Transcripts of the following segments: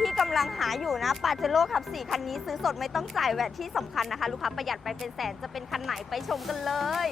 ที่กำลังหาอยู่นะปาเจโร่ขับ 4 คันนี้ซื้อสดไม่ต้องจ่ายแวตที่สำคัญนะคะ ลูกค้าประหยัดไปเป็นแสนจะเป็นคันไหนไปชมกันเลย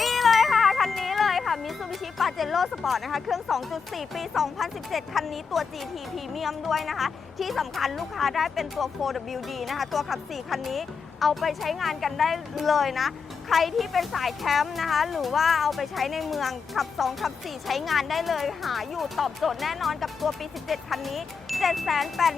นี่เลยค่ะ คันนี้เลยค่ะ Mitsubishi Pajero Sport นะคะ เครื่อง 2.4 ปี 2017 คันนี้ตัว GT Premium ด้วยนะคะ ที่สำคัญลูกค้าได้เป็นตัว 4WD นะคะ ตัวขับ 4 คันนี้เอาไปใช้งานกันได้เลยนะ ใครที่เป็นสายแคมป์นะคะ หรือว่าเอาไปใช้ในเมืองขับ 2 ขับ 4 ใช้งานได้เลย หาอยู่ตอบโจทย์แน่นอนกับตัวปี 17 คันนี้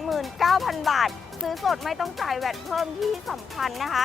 789,000 บาท ซื้อสดไม่ต้องจ่ายแวดเพิ่มที่สำคัญนะคะ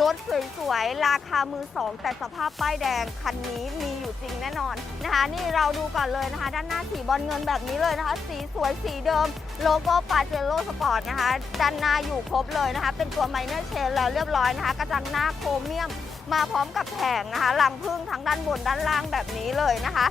รถสวยๆ ราคามือสองแต่สภาพป้ายแดงคันนี้มีอยู่จริงแน่นอนนะคะ นี่เราดูก่อนเลยนะคะ ด้านหน้าสีบอลเงินแบบนี้เลยนะคะ สีสวยสีเดิม โลโก้ปาเจโร่สปอร์ตนะคะ ด้านหน้าอยู่ครบเลยนะคะ เป็นตัวไมเนอร์เชนแล้วเรียบร้อยนะคะ กระจังหน้าโครเมียมมาพร้อมกับแผงนะคะลังพึ่งทั้งด้านบนด้านล่างแบบนี้เลยนะคะ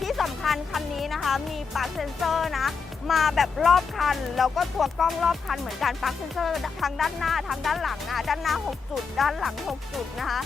ที่สำคัญคันนี้นะคะ มีปลั๊กเซนเซอร์นะ มาแบบรอบคัน แล้วก็ตัวกล้องรอบคันเหมือนกันปลั๊กเซนเซอร์ทางด้านหน้าทางด้านหลังนะด้านหน้า 6 จุด ด้านหลัง 6 จุดนะคะ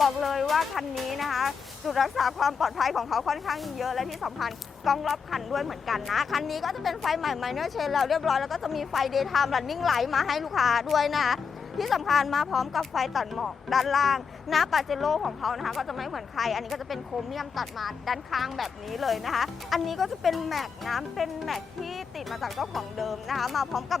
บอกเลยว่าคันนี้นะคะ จุดรักษาความปลอดภัยของเขาค่อนข้างเยอะและที่สำคัญกล้องรอบคันด้วยเหมือนกันนะคันนี้ก็จะเป็นไฟใหม่ Minor Change แล้วเรียบร้อยแล้วก็จะมีไฟ Daytime Running Light มาให้ลูกค้าด้วยนะคะ ที่สำคัญมาพร้อมกับไฟตัดหมอกด้านล่าง หน้าปาเจโร่ของเขานะคะ ก็จะไม่เหมือนใคร อันนี้ก็จะเป็นโครเมียมตัดมาด้านข้างแบบนี้เลยนะคะ อันนี้ก็จะเป็นแม็กนะเป็นแม็กที่ติดมาจากเจ้าของเดิมนะคะ มาพร้อมกับ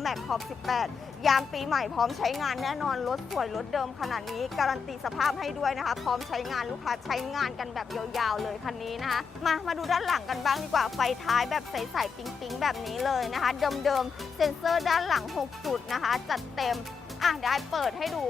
แม็กขอบ 18 ยางปีใหม่พร้อมใช้งานแน่นอนรถสวยรถเดิมขนาดนี้ การันตีสภาพให้ด้วยนะคะ พร้อมใช้งานลูกค้าใช้งานกันแบบยาวๆเลยคันนี้นะคะมามาดูด้านหลังกันบ้างดีกว่าไฟท้ายแบบใสๆปิ๊งๆแบบนี้เลยนะคะ เดิมๆเซ็นเซอร์ด้านหลัง 6 จุดนะคะ จัดเต็ม อะได้เปิดให้ดู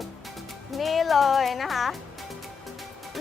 นี่เลยนะคะ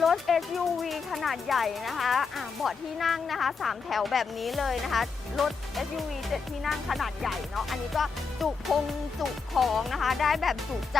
รถ SUV ขนาดใหญ่นะคะอะเบาะที่นั่งนะคะ 3 แถวแบบนี้เลยนะคะ รถ SUV 7ที่นั่งขนาดใหญ่เนาะ อันนี้ก็จุคงจุของนะคะ ได้แบบจุใจ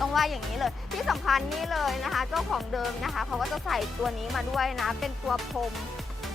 ต้องว่าอย่างนี้เลย ที่สำคัญนี่เลยนะคะ เจ้าของเดิมนะคะ เขาก็จะใส่ตัวนี้มาด้วยนะ เป็นตัวพรม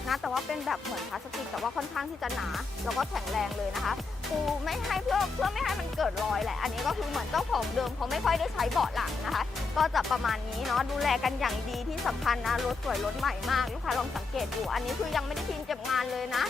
นะ แต่ว่าเป็นแบบเหมือนพลาสติก แต่ว่าค่อนข้างที่จะหนา แล้วก็แข็งแรงเลยนะคะูไม่ให้เพื่อเพื่อไม่ให้มันเกิดรอยแหละ อันนี้ก็คือเหมือนเจ้าของเดิมเขาไม่ค่อยได้ใช้เบาะหลังนะคะ ก็จะประมาณนี้เนาะดูแลกันอย่างดีที่สำคัญนะรถสวยรถใหม่มากลูกค้าลองสังเกตดู อันนี้คือยังไม่ได้ทีมเก็บงานเลยนะ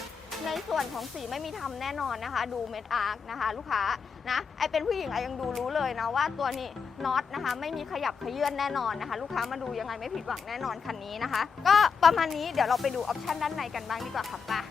ในส่วนของสีไม่มีทำแน่นอนนะคะ ดูเม็ดอาร์คนะคะ ลูกค้านะไอเป็นผู้หญิงไอยังดูรู้เลยนะว่าตัวนี้น็อตนะคะ ไม่มีขยับขยื่นแน่นอนนะคะ ลูกค้ามาดูยังไงไม่ผิดหวังแน่นอนคันนี้นะคะ ก็ประมาณนี้เดี๋ยวเราไปดูออปชันด้านในกันบ้างดีกว่าค่ะป่ะ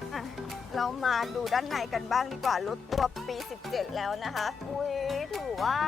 เรามาดูด้านในกันบ้างดีกว่ารถตัวปี 17 แล้วนะคะ อุ้ยถือว่า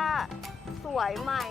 สวยใหม่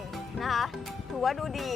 นะคะ ถือว่าดูดี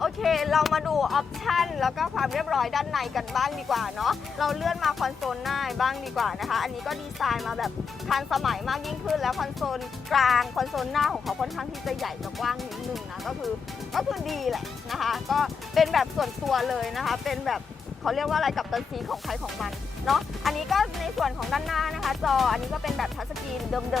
โอเค เรามาดูออปชันแล้วก็ความเรียบร้อยด้านในกันบ้างดีกว่าเนาะเราเลื่อนมาคอนโซลหน้าบ้างดีกว่านะคะ อันนี้ก็ดีไซน์มาแบบทันสมัยมากยิ่งขึ้น แล้วคอนโซลกลางคอนโซลหน้าของเขาค่อนข้างที่จะใหญ่กว้างนิดนึงนะก็คือก็คือดีแหละนะคะ ก็เป็นแบบส่วนตัวเลยนะคะ เป็นแบบเขาเรียกว่าอะไรกับตันซีของใครของมันเนาะอันนี้ก็ในส่วนของด้านหน้านะคะ จออันนี้ก็เป็นแบบทัชสกรีนเดิ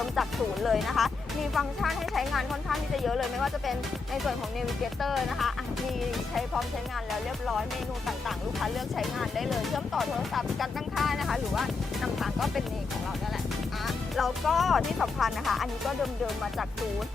มๆจากศูนย์เลยนะคะ มีฟังก์ชันให้ใช้งานค่อนข้างที่จะเยอะเลย ไม่ว่าจะเป็นในส่วนของ Navigator นะคะอะมีใช้พร้อมใช้งานแล้วเรียบร้อยเมนูต่างๆ ลูกค้าเลือกใช้งานได้เลย เชื่อมต่อโทรศัพท์การตั้งค่านะคะ หรือว่านำทางก็เป็นเนของเรานั่นแหละอะแล้วก็ที่สำคัญนะคะ อันนี้ก็เดิมๆมาจากศูนย์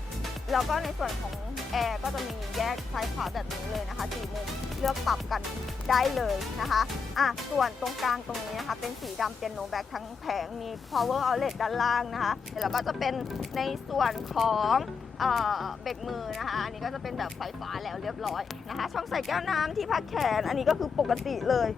แล้วก็ในส่วนของแอร์ก็จะมีแยกซ้ายขวาแบบนี้เลยนะคะสี่มุมเลือกปรับกันได้เลยนะคะอะส่วนตรงกลางตรงนี้นะคะ เป็นสีดำเปียโนแบ็คทั้งแผงมี power outlet ด้านล่างนะคะแล้วเราก็จะเป็นในส่วนของเอ่อเบรกมือนะคะ อันนี้ก็จะเป็นแบบไฟฟ้าแล้วเรียบร้อยนะคะ ช่องใส่แก้วน้ำที่พักแขน อันนี้ก็คือปกติเลย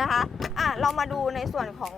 นะคะอะเรามาดูในส่วนของ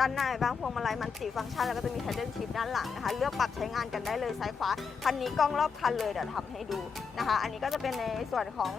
ด้านหน้าบ้างพวงมาลัยมันติฟังก์ชันแล้วก็จะมี paddle shift ด้านหลังนะคะ เลือกปรับใช้งานกันได้เลยซ้ายขวา คันนี้กล้องรอบคันเลยเดี๋ยวทำให้ดูนะคะ อันนี้ก็จะเป็นในส่วนของ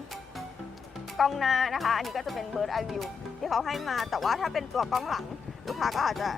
กล้องหน้านะคะ อันนี้ก็จะเป็น bird eye view ที่เขาให้มาแต่ว่าถ้าเป็นตัวกล้องหลัง ลูกค้าก็อาจจะ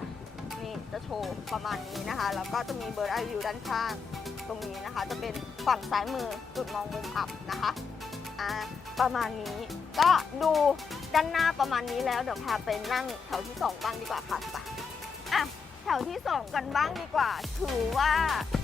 นี่จะโชว์ประมาณนี้นะคะ แล้วก็จะมี bird eye view ด้านข้างตรงนี้นะคะ จะเป็นฝั่งซ้ายมือจุดมองมุมอับนะคะ ประมาณนี้ ก็ดูด้านหน้าประมาณนี้แล้วเดี๋ยวพาไปนั่งแถวที่สองบ้างดีกว่าค่ะไปอะแถวที่2กันบ้างดีกว่า ถือว่า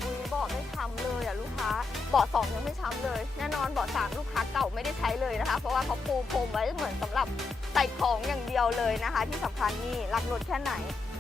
อุ้ยเบาะไม่ช้ำเลยอะลูกค้าเบาะสองยังไม่ช้ำเลย แน่นอนเบาะสามลูกค้าเก่าไม่ได้ใช้เลยนะคะ เพราะว่าเขาปูพรมไว้เหมือนสำหรับใส่ของอย่างเดียวเลยนะคะ ที่สำคัญนี่รักรถแค่ไหน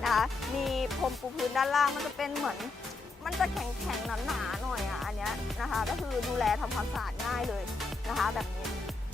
นะคะมีพรมปูพื้นด้านล่างมันจะเป็นเหมือนมันจะแข็งแข็งๆหนาๆหน่อยอะอันเนี้ยนะคะ ก็คือดูแลทำความสะอาดง่ายเลย แบบนี้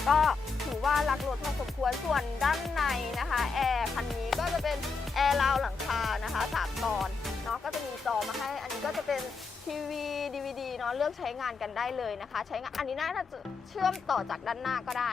ก็ถือว่ารักรถพอสมควรส่วนด้านในนะคะแอร์คันนี้ก็จะเป็นแอร์ราวหลังคานะคะสามตอนเนาะก็จะมีจอมาให้ อันนี้ก็จะเป็นทีวีดีวีดีเนาะเลือกใช้งานกันได้เลยนะคะ ใช้งานอันนี้น่าจะเชื่อมต่อจากด้านหน้าก็ได้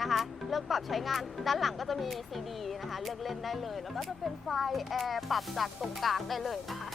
นะคะเลือกปรับใช้งานด้านหลังก็จะมีซีดีนะคะเลือกเล่นได้เลย แล้วก็จะเป็นไฟแอร์ปรับจากตรงกลางได้เลยนะคะ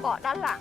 เบาะด้านหลัง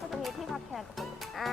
ก็จะมีที่พักแขนอ่า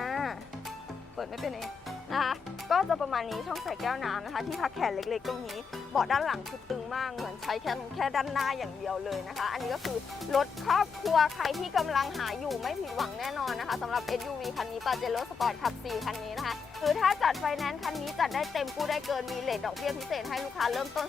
เปิดไม่เป็นเอง นะคะ ก็จะประมาณนี้ช่องใส่แก้วน้ำนะคะ ที่พักแขนเล็กๆ ตรงนี้เบาะด้านหลังคือตึงมากเหมือนใช้แค่แค่ด้านหน้าอย่างเดียวเลยนะคะ อันนี้ก็คือรถครอบครัวใครที่กำลังหาอยู่ไม่ผิดหวังแน่นอนนะคะสำหรับ SUV คันนี้ Pajero Sport Cup 4คันนี้นะคะคือถ้าจัดไฟแนนซ์คันนี้จัดได้เต็มกู้ได้เกินมีเลทดอกเบี้ยพิเศษให้ลูกค้าเริ่มต้น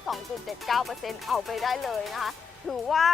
2.79%เอาไปได้เลยนะคะ ถือว่า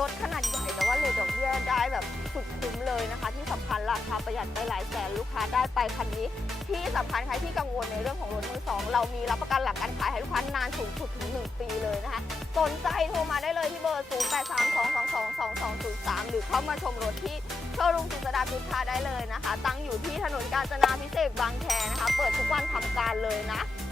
รถขนาดใหญ่แต่ว่าเลทดอกเบี้ยได้แบบสุดคุ้มเลยนะคะ ที่สำคัญราคาประหยัดไปหลายแสนลูกค้าได้ไปคันนี้ ที่สำคัญใครที่กังวลในเรื่องของรถมือสองเรามีรับประกันหลังการขายให้ลูกค้านานสูงสุดถึง 1 ปีเลยนะคะ สนใจโทรมาได้เลยที่เบอร์ 0 8 3 2 2 2 2 2 0 3 หรือเข้ามาชมรถที่โชว์รูมสุสดากุลคาได้เลยนะคะ ตั้งอยู่ที่ถนนกาญจนาพิเศษบางแคนะคะ เปิดทุกวันทำการเลยนะ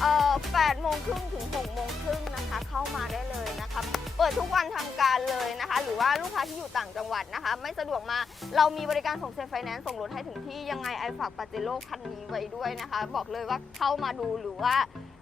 เอ่อ8โมงครึ่งถึง6โมงครึ่งนะคะ เข้ามาได้เลยนะคะเปิดทุกวันทำการเลยนะคะ หรือว่าลูกค้าที่อยู่ต่างจังหวัดนะคะ ไม่สะดวกมาเรามีบริการส่งเซ็นไฟแนนซ์ส่งรถให้ถึงที่ยังไงไอฝากปาเจโร่คันนี้ไว้ด้วยนะคะ บอกเลยว่าเข้ามาดูหรือว่า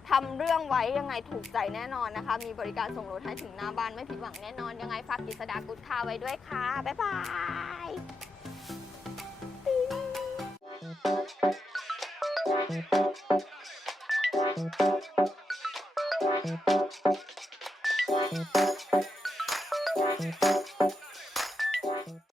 ทำเรื่องไว้ยังไงถูกใจแน่นอนนะคะ มีบริการส่งรถให้ถึงหน้าบ้านไม่ผิดหวังแน่นอน ยังไงฝากกิษดากุดคาไว้ด้วยค่ะ บ๊ายบาย